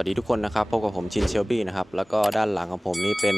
สวัสดีทุกคนนะครับพบกับผมชินเชลบี้นะครับแล้วก็ด้านหลังของผมนี่เป็น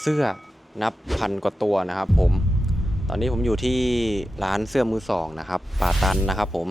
เสื้อนับพันกว่าตัวนะครับ ผม ตอนนี้ผมอยู่ที่ร้านเสื้อมือสองนะครับป่าตันนะครับ ผม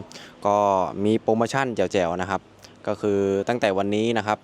ก็มีโปรโมชั่นแจ๋วๆนะครับ ก็คือตั้งแต่วันนี้นะครับ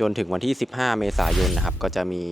จนถึงวันที่ 15 เมษายนนะครับ ก็จะมี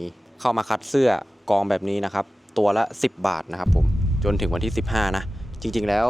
เข้ามาคัดเสื้อกองแบบนี้นะครับ ตัวละ 10 บาทนะครับ ผมจนถึงวันที่ 15 นะ จริง ๆแล้ว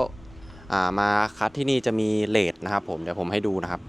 ามาคัดที่นี่จะมีเลทนะครับ ผมเดี๋ยวผมให้ดูนะครับ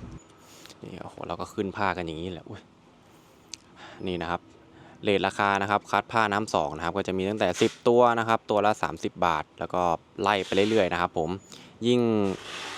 นี่โอ้โหเราก็ขึ้นผ้ากันอย่างนี้แหละนี่นะครับเลทราคานะครับคัดผ้าน้ำสองนะครับก็จะมีตั้งแต่ 10 ตัวนะครับ ตัวละ 30 บาท แล้วก็ไล่ไปเรื่อยๆนะครับผมยิ่ง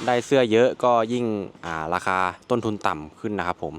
ได้เสื้อเยอะก็ยิ่งอ่าราคาต้นทุนต่ำขึ้นนะครับผม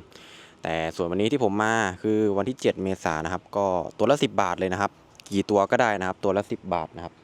แต่ส่วนวันนี้ที่ผมมาคือวันที่ 7 เมษายนนะครับ ก็ตัวละ 10 บาทเลยนะครับ กี่ตัวก็ได้นะครับ ตัวละ 10 บาทนะครับ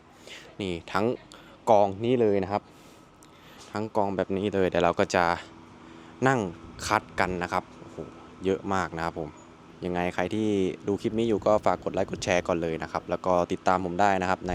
นี่ทั้งกองนี้เลยนะครับ ทั้งกองแบบนี้เลยเดี๋ยวเราก็จะนั่ง คัดกันนะครับโอ้โหเยอะมากนะครับผมยังไงใครที่ดูคลิปนี้อยู่ก็ฝากกดไลค์กดแชร์ก่อนเลยนะครับ แล้วก็ติดตามผมได้นะครับใน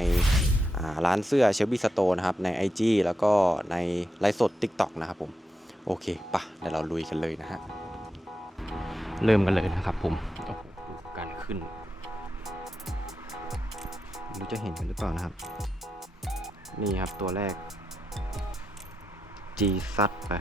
ร้านเสื้อเชลบี้สโตนะครับใน IG แล้วก็ในไลฟ์สด TikTok นะครับผมโอเคปะเดี๋ยวเราลุยกันเลยนะฮะเริ่มกันเลยนะครับผมโอ้โหดูการขึ้นรู้จะเห็นกันหรือเปล่านะครับ นี่ครับตัวแรก G ซัดไป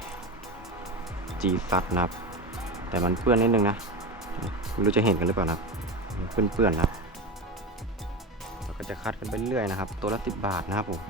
G ซัดนะครับ แต่มันเปื้อนนิดนึงนะไม่รู้จะเห็นกันหรือเปล่านะเปื้อนๆนะครับเราก็จะคัดกันไปเรื่อยนะครับ ตัวละ10บาทนะครับผม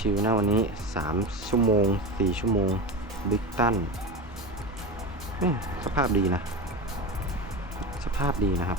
ชิวๆนะวันนี้ 3 ชั่วโมง 4 ชั่วโมงบิ๊กตันสภาพดีนะ สภาพดีนะครับ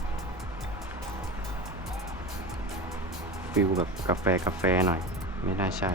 ฟิลแบบกาแฟกาแฟหน่อย ไม่น่าใช่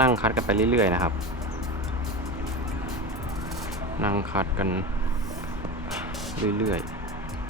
นั่งคัดกันไปเรื่อยๆนะครับ นั่งคัดกันเรื่อย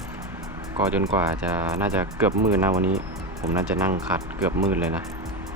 ๆ ก็จนกว่าจะน่าจะเกือบมืดนะวันนี้ ผมน่าจะนั่งคัดเกือบมืดเลยนะ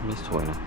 ไม่สวยนะ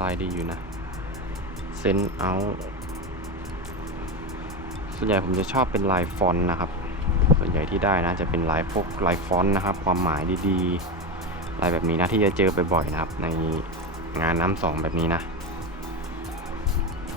ลายดีอยู่นะ เซนเอา ส่วนใหญ่ผมจะชอบเป็นลายฟอนต์นะครับ ส่วนใหญ่ที่ได้นะจะเป็นลายพวกลายฟอนต์นะครับ ความหมายดีๆลายแบบนี้นะที่จะเจอบ่อยๆนะครับ ในงานน้ำสองแบบนี้นะ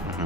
อือฮึ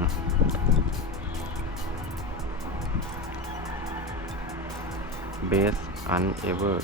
best unever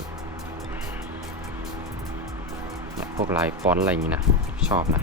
เนี่ยพวกลายฟอนต์อะไรอย่างนี้นะ ชอบนะ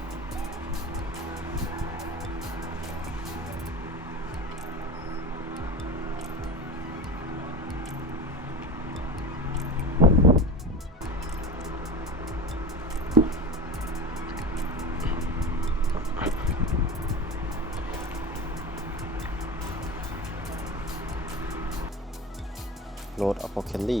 โหลดอ p o c a l y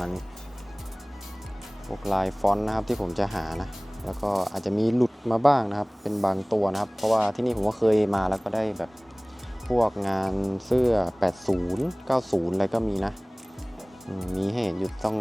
มันพวกลายฟอนต์นะครับที่ผมจะหานะ แล้วก็อาจจะมีหลุดมาบ้างนะครับ เป็นบางตัวนะครับ เพราะว่าที่นี่ผมก็เคยมาแล้วก็ได้แบบพวกงานเสื้อ 80 90 อะไรก็มีนะ มีให้เห็นอยู่ต้อง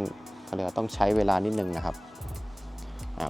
เขาเรียกต้องใช้เวลานิดนึงนะครับ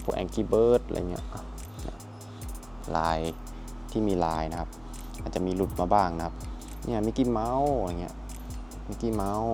พวกแองกี้เบิร์ดอะไรเงี้ยลายที่มีลายนะครับ อาจจะมีหลุดมาบ้างนะครับ เนี่ยมิกกี้เมาส์อะไรเงี้ย มิกกี้เมาส์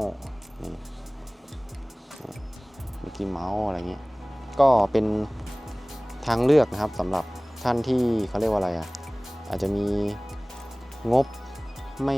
นี่มิกกี้เมาส์อะไรเงี้ยก็เป็นทางเลือกนะครับสำหรับท่านที่เขาเรียกว่าอะไรอะอาจจะมีงบไม่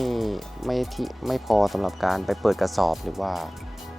ไม่ที่ไม่พอสำหรับการไปเปิดกระสอบหรือว่า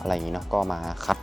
อะไรอย่างนี้เนาะก็มาคัด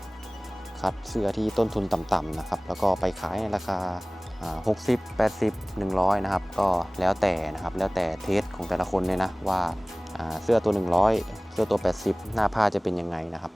คัดเสื้อที่ต้นทุนต่ำๆนะครับ แล้วก็ไปขายในราคา 60 80 100 นะครับ ก็แล้วแต่นะครับ แล้วแต่เทสของแต่ละคนเลยนะว่า เสื้อตัว 100 เสื้อตัว 80 หน้าผ้าจะเป็นยังไงนะครับ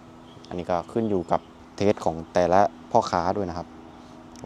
อันนี้ก็ขึ้นอยู่กับเทสของแต่ละพ่อค้าด้วยนะครับ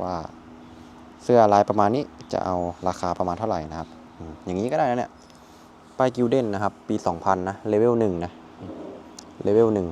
ว่าเสื้อลายประมาณนี้จะเอาราคาประมาณเท่าไหร่นะครับ อย่างนี้ก็ได้นะเนี่ยป้ายกิลเด้นนะครับ ปี 2000 นะเลเวลหนึ่งนะเลเวลหนึ่ง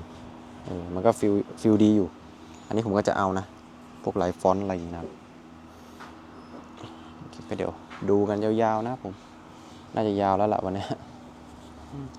มันก็ฟิลฟิลดีอยู่ อันนี้ผมก็จะเอานะ พวกลายฟอนต์อะไรอย่างนี้นะครับโอเคก็เดี๋ยวดูกันยาวๆนะผม น่าจะยาวแล้วล่ะวันนี้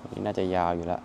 นนี้น่าจะยาวอยู่แล้ว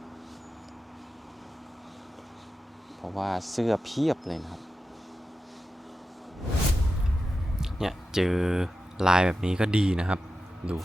เพราะว่าเสื้อเพียบเลยนะครับ เนี่ยเจอลายแบบนี้ก็ดีนะครับ ดู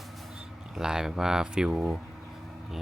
ลายแบบว่าฟิล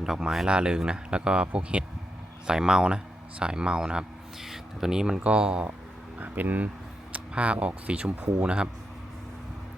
ดอกไม้ล่าเริงนะ แล้วก็พวกเห็ดสายเมานะ สายเมานะครับ แต่ตัวนี้มันก็เป็นผ้าออกสีชมพูนะครับ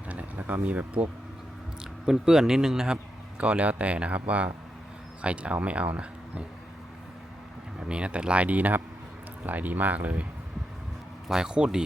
นั่นแหละแล้วก็มีแบบพวกเปื้อนๆนิดนึงนะครับ ก็แล้วแต่นะครับว่า ครจะเอาไม่เอานะนี่แบบนี้นะแต่ลายดีนะครับ ลายดีมากเลย ลายโคตรดี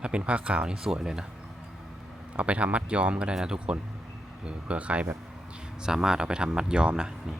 ถ้าเป็นผ้าขาวนี่สวยเลยนะ เอาไปทำมัดย้อมก็ได้นะทุกคนเออเผื่อใครแบบสามารถเอาไปทำมัดย้อมนะนี่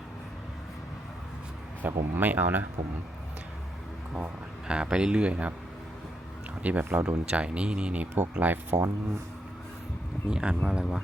แต่ผมไม่เอานะ ผมก็หาไปเรื่อยๆนะครับที่แบบเราโดนใจนี่นี่นี่พวกลายฟอนต์นี่อ่านว่าอะไรวะ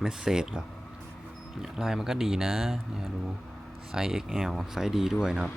เมสเซจเหรอ ลายมันก็ดีนะ เนี่ยดูไซส์ XL ไซส์ดีด้วยนะครับ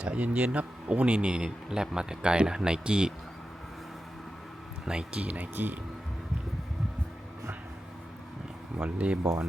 จะเย็นๆครับ โอ้นี่นี่แลบมาแต่ไกลนะไนกี้ไนกี้ไนกี้วอลเลย์บอล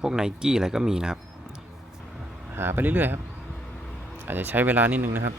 พวกไนกี้อะไรก็มีนะครับ หาไปเรื่อยๆครับ อาจจะใช้เวลานิดนึงนะครับ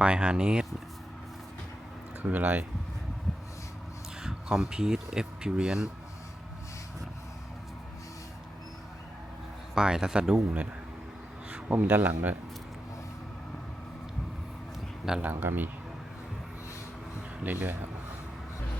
ปลายฮาร์เนสคืออะไร Compete Experience ป้ายทัสะดุ้งเลยนะว่ามีด้านหลังด้วย ด้านหลังก็มี เรื่อยๆครับ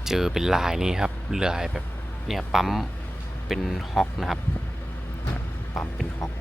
เจอเป็นลายนี้ครับลายแบบเนี่ยปั๊มเป็นฮอกนะครับ ปั๊มเป็นฮอก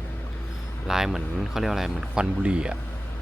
ลายเหมือนเขาเรียกอะไรเหมือนควันบุหรี่อะ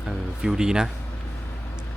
เออฟิลดีนะ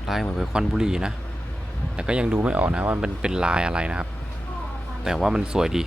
ลายเหมือนเป็นควันบุหรี่นะแต่ก็ยังดูไม่ออกนะว่ามันเป็นลายอะไรนะครับ แต่ว่ามันสวยดี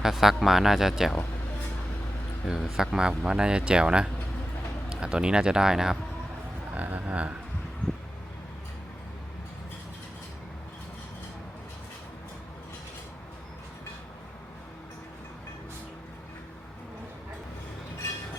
ถ้าซักมาน่าจะแจ๋ว เออซักมาผมว่าน่าจะแจ๋วนะตัวนี้น่าจะได้นะครับ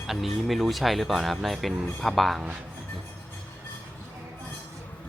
อันนี้ไม่รู้ใช่หรือเปล่านะครับน่าจะเป็นผ้าบางนะ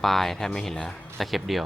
ปลายแทบไม่เห็นแล้วนะตะเข็บเดียว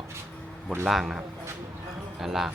บนล่างนะครับด้านล่าง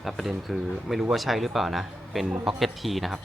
แล้วประเด็นคือไม่รู้ว่าใช่หรือเปล่านะ เป็นพ็อกเก็ตทีนะครับ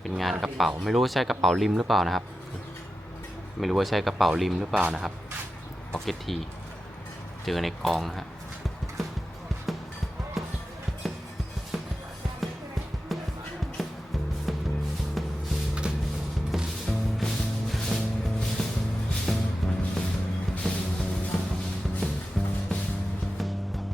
เป็นงานกระเป๋า ไม่รู้ว่าใช่กระเป๋าริมหรือเปล่านะครับ ไม่รู้ว่าใช่กระเป๋าริมหรือเปล่านะครับพ็อกเก็ตทีเจอในกองนะฮะ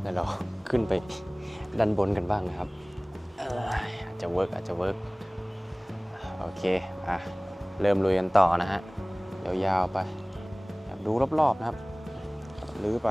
เดี๋ยวเราขึ้นไปด้านบนกันบ้างนะครับเอ่ออาจจะเวิร์กอาจจะเวิร์กโอ เคอะเริ่มลุยกันต่อนะฮะยาวๆไปแบบดูรอบๆนะครับลื้อไป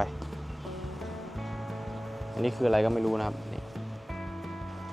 อันนี้คืออะไรก็ไม่รู้นะครับนี่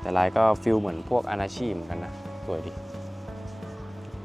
แต่ลายก็ฟิลเหมือนพวกอนาชีเหมือนกันนะ สวยดี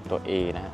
ตัว A นะฮะ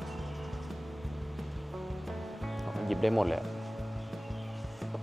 หยิบได้หมดเลยอะ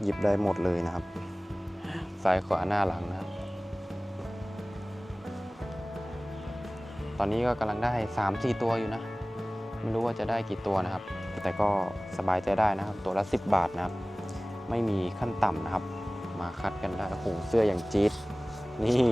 หยิบได้หมดเลยนะครับ ซ้ายขวาหน้าหลังนะ ตอนนี้ก็กำลังได้ 3 4 ตัวอยู่นะ ไม่รู้ว่าจะได้กี่ตัวนะครับ แต่ก็สบายใจได้นะครับ ตัวละ 10 บาทนะครับ ไม่มีขั้นต่ำนะครับ มาคัดกันได้โอ้โหเสื้ออย่างจี๊ดนี่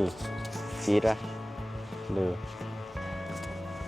จี๊ดปะดู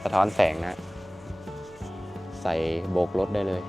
สะท้อนแสงนะ ใส่โบกรถได้เลย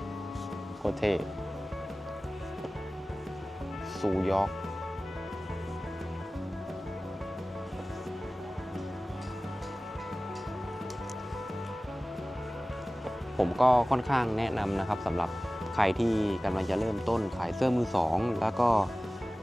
โคตรเท่ซูยอก ผมก็ค่อนข้างแนะนำนะครับสำหรับใครที่กำลังจะเริ่มต้นขายเสื้อมือสองแล้วก็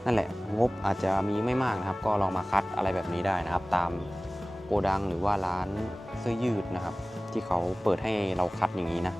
นั่นแหละงบอาจจะมีไม่มากนะครับ ก็ลองมาคัดอะไรแบบนี้ได้นะครับ ตามโกดังหรือว่าร้านเสื้อยืดนะครับ ที่เขาเปิดให้เราคัดอย่างนี้นะ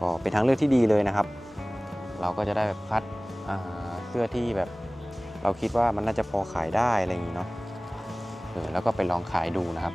ก็เป็นทางเลือกที่ดีเลยนะครับ เราก็จะได้แบบคัดเสื้อที่แบบเราคิดว่ามันน่าจะพอขายได้อะไรอย่างนี้เนาะแล้วก็ไปลองขายดูนะครับ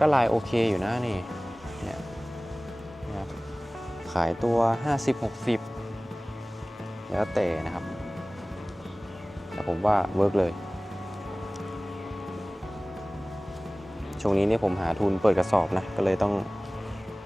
ก็ลายโอเคอยู่นะนี่เนี่ยนะครับขายตัว 50-60 แล้วแต่นะครับ แต่ผมว่าเวิร์กเลย ช่วงนี้เนี่ยผมหาทุนเปิดกระสอบนะ ก็เลยต้อง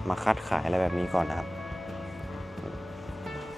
มาคัดขายอะไรแบบนี้ก่อนนะครับ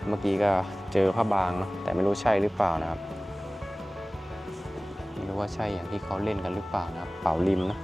เมื่อกี้ก็เจอผ้าบางเนาะแต่ไม่รู้ใช่หรือเปล่านะครับ ไม่รู้ว่าใช่อย่างที่เขาเล่นกันหรือเปล่านะครับเป่าริมนะ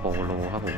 โปโลครับผม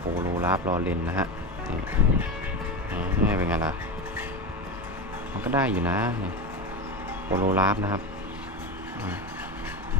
โปโลลาบรอเลนนะฮะนี่นี่เป็นไงล่ะ มันก็ได้อยู่นะนี่โปโลลาบนะครับอืม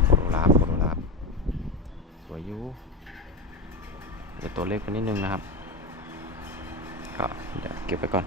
โคโรลาฟโคโรลาฟสวยอยูจะตัวเล็กไปนิดนึงนะครับ ก็เดี๋ยวเก็บไปก่อน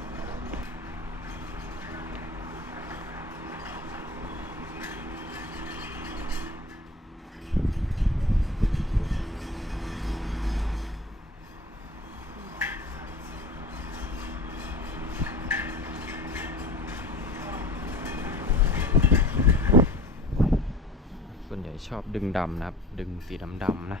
ชอบดึงดำนะครับ ดึงสีดำดำๆนะ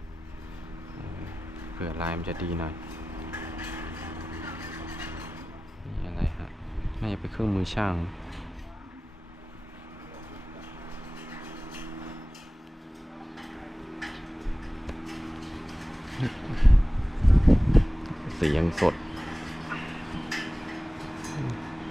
เออเผื่อลายมันจะดีหน่อยนี่อะไรฮะน่าจะเป็นเครื่องมือช่างสียังสด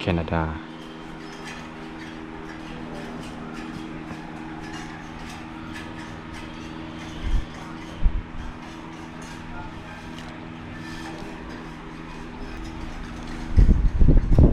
แคนาดา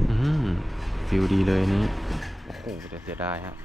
อืม ฟิลดีเลยนี้ โอ้โหแต่เสียดายฮะ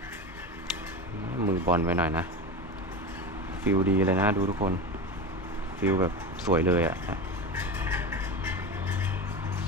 มือบอลไปหน่อยนะ ฟิลดีเลยนะดูทุกคน ฟิลแบบสวยเลยอะ่ะ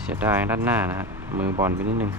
เสียดายด้านหน้านะฮะ มือบอลไปนิดนึง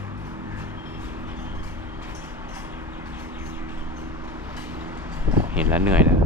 เห็นแล้วเหนื่อยแล้ว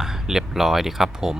อะเรียบร้อยดีครับผม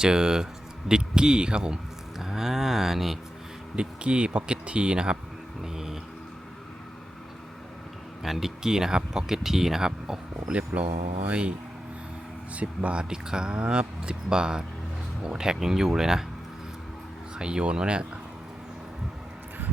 เจอดิกกี้ครับผม อ่า นี่ดิกกี้พ็อกเก็ตทีนะครับ นี่ งานดิกกี้นะครับพ็อกเก็ตทีนะครับ โอ้โห เรียบร้อย 10 บาทดิครับ 10 บาท โอ้แท็กยังอยู่เลยนะ ใครโยนวะเนี่ย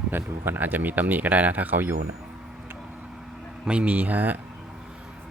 เดี๋ยวดูกันอาจจะมีตำหนิก็ได้นะ ถ้าเขาโยนไม่มีฮะ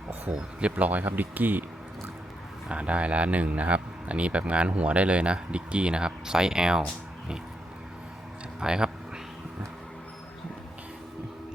โอ้โห เรียบร้อยครับดิกกี้ อ่า ได้แล้วหนึ่งนะครับ อันนี้แบบงานหัวได้เลยนะ ดิกกี้นะครับ ไซส์ L นี่ไปครับ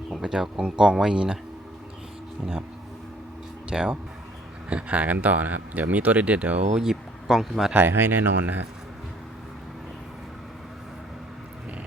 ผมก็จะกองกองๆไว้อย่างนี้นะ นี่นะครับ แจ๋ว หากันต่อนะครับ เดี๋ยวมีตัวเด็ดๆเดี๋ยวหยิบกล้องขึ้นมาถ่ายให้แน่นอนนะฮะนี่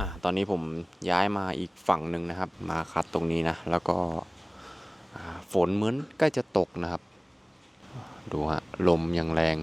อะตอนนี้ผมย้ายมาอีกฝั่งหนึ่งนะครับ มาคัดตรงนี้นะ แล้วก็ฝนเหมือนใกล้จะตกนะครับ ดูฮะลมยังแรง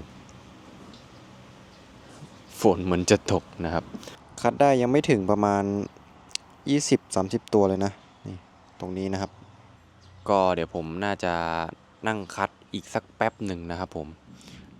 ฝนเหมือนจะตกนะครับ คัดได้ยังไม่ถึงประมาณ 20-30 ตัวเลยนะนี่ตรงนี้นะครับ ก็เดี๋ยวผมน่าจะนั่งคัดอีกสักแป๊บหนึ่งนะครับผม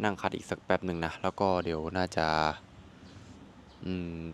นั่งคัดอีกสักแป๊บหนึ่งนะ แล้วก็เดี๋ยวน่าจะ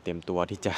เตรียมตัวที่จะ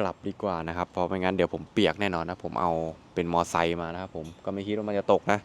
กลับดีกว่านะครับ เพราะไม่งั้นเดี๋ยวผมเปียกแน่นอนนะ ผมเอาเป็นมอไซค์มานะครับผม ก็ไม่คิดว่ามันจะตกนะ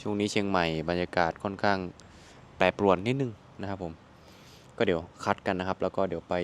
ช่วงนี้เชียงใหม่บรรยากาศค่อนข้างแปรปรวนนิดนึงนะครับผม ก็เดี๋ยวคัดกันนะครับ แล้วก็เดี๋ยวไป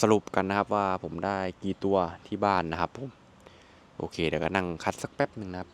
สรุปกันนะครับว่าผมได้กี่ตัวที่บ้านนะครับผม โอเคเดี๋ยวก็นั่งคัดสักแป๊บหนึ่งนะครับ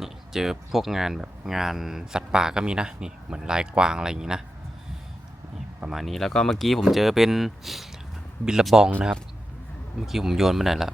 นี่เจอพวกงานแบบงานสัตว์ป่าก็มีนะนี่เหมือนลายกวางอะไรอย่างงี้นะประมาณนี้แล้วก็เมื่อกี้ผมเจอเป็นบิลบองนะครับ เมื่อกี้ผมโยนไปไหนละ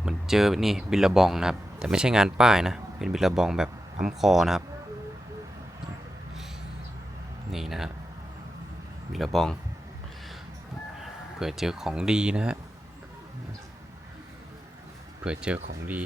เหมือนเจอนี่บิลบองนะครับ แต่ไม่ใช่งานป้ายนะ เป็นบิลลาบองแบบพั้มคอนะครับ นี่นะฮะบิลลาบอง เผื่อเจอของดีนะฮะ เผื่อเจอของดี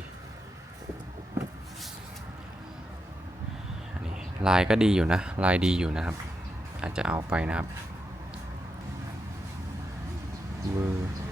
นนี้ลายก็ดีอยู่นะ ลายดีอยู่นะครับ อาจจะเอาไปนะครับเวอร์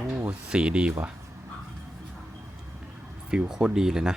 โอ้ สีดีว่ะ ฟิลโคตรดีเลยนะ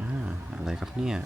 อ่าอะไรครับเนี่ย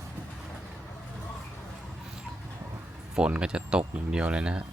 ฝนก็จะตกอย่างเดียวเลยนะฮะ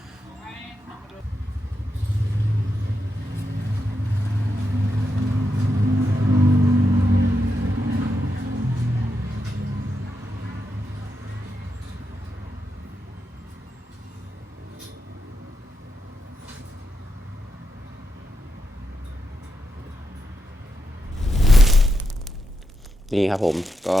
นี่ครับผมก็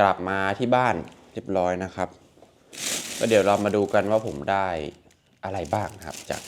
กลับมาที่บ้านเรียบร้อยนะครับก็เดี๋ยวเรามาดูกันว่าผมได้อะไรบ้างครับ จาก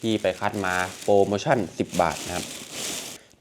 ที่ไปคัดมาโปรโมชั่น 10 บาทนะครับ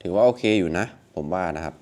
ถือว่าโอเคอยู่นะ ผมว่านะครับ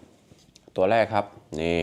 ตัวแรกครับนี่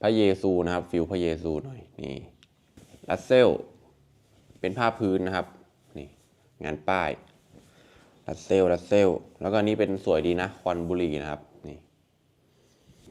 พระเยซูนะครับ ฟิลพระเยซูหน่อยนี่ลัสเซลเป็นผ้าพื้นนะครับนี่งานป้ายรัสเซลรัสเซลแล้วก็นนี้เป็นสวยดีนะควันบุรีนะครับ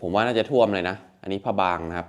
ผมว่าน่าจะท่วมเลยนะ อันนี้ผ้าบางนะครับ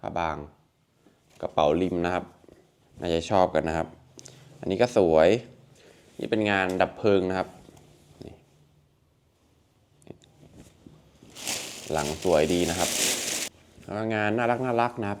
ผ้าบาง กระเป๋าริมนะครับ น่าจะชอบกันนะครับ อันนี้ก็สวย นี่เป็นงานดับเพลิงนะครับ หลังสวยดีนะครับแล้วงานน่ารักน่ารักนะครับ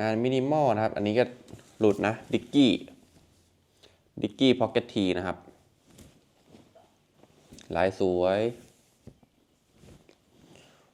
งานมินิมอลนะครับ อันนี้ก็หลุดนะ ดิกกี้ ดิกกี้พ็อกเก็ตทีนะครับ ลายสวย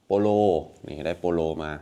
โปโล นี่ได้โปโลมา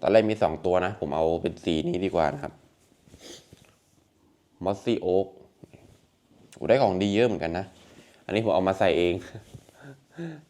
ตอนแรกมีสองตัวนะ ผมเอาเป็นสีนี้ดีกว่านะครับ มอสซี่โอ๊กได้ของดีเยอะเหมือนกันนะ อันนี้ผมเอามาใส่เอง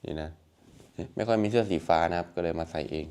นี่นะ ไม่ค่อยมีเสื้อสีฟ้านะครับ ก็เลยมาใส่เอง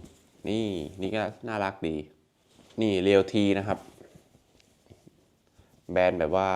นี่นี่ก็น่ารักดี นี่เรียวทีนะครับ แบรนด์แบบว่า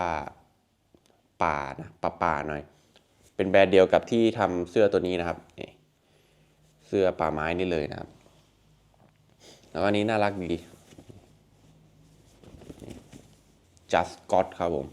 ป่านะป่าป่าๆหน่อย เป็นแบรนด์เดียวกับที่ทำเสื้อตัวนี้นะครับนี่เสื้อป่าไม้นี่เลยนะครับ แล้วก็อันนี้น่ารักดี just got ครับผม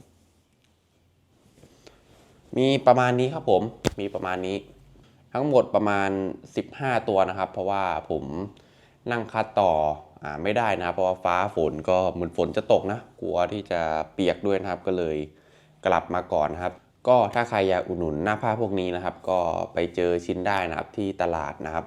มีประมาณนี้ครับผม มีประมาณนี้ ทั้งหมดประมาณ 15 ตัวนะครับ เพราะว่าผมนั่งคัดต่ออาไม่ได้นะ เพราะว่าฟ้าฝนก็เหมือนฝนจะตกนะ กลัวที่จะเปียกด้วยนะครับ ก็เลย กลับมาก่อนนะครับ ก็ถ้าใครอยากอุดหนุนหน้าผ้าพวกนี้นะครับ ก็ไปเจอชิ้นได้นะครับที่ตลาดนะครับ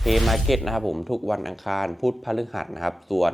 เพมาร์เก็ตนะครับผมทุกวันอังคารพุธพฤหัสนะครับ ส่วน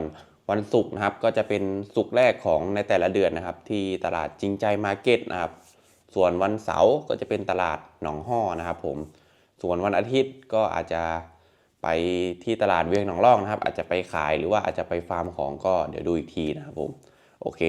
วันศุกร์นะครับก็จะเป็นศุกร์แรกของในแต่ละเดือนนะครับ ที่ตลาดจริงใจมาร์เก็ตนะครับ ส่วนวันเสาร์ก็จะเป็นตลาดหนองห้อนะครับ ผม ส่วนวันอาทิตย์ก็อาจจะไปที่ตลาดเวียงหนองล่องนะครับ อาจจะไปขายหรือว่าอาจจะไปฟาร์มของก็เดี๋ยวดูอีกทีนะครับผม โอเค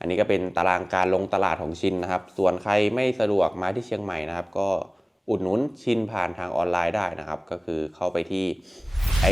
อันนี้ก็เป็นตารางการลงตลาดของชินนะครับ ส่วนใครไม่สะดวกมาที่เชียงใหม่นะครับ ก็อุดหนุนชินผ่านทางออนไลน์ได้นะครับ ก็คือเข้าไปที่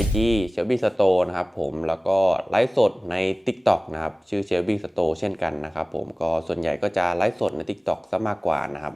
IG s h e l b y Store นะครับผมแล้วก็ไลฟ์สดใน TikTok นะครับชื่อ s h e l b y Store เช่นกันนะครับผมก็ส่วนใหญ่ก็จะไลฟ์สดใน TikTok ซะมากกว่านะครับ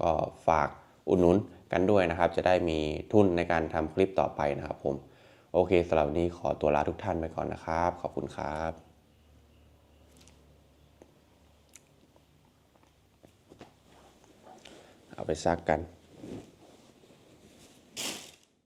ก็ฝากอุดหนุนกันด้วยนะครับ จะได้มีทุนในการทำคลิปต่อไปนะครับผม โอเคสำหรับวันนี้ขอตัวลาทุกท่านไปก่อนนะครับ ขอบคุณครับ เอาไปซักกัน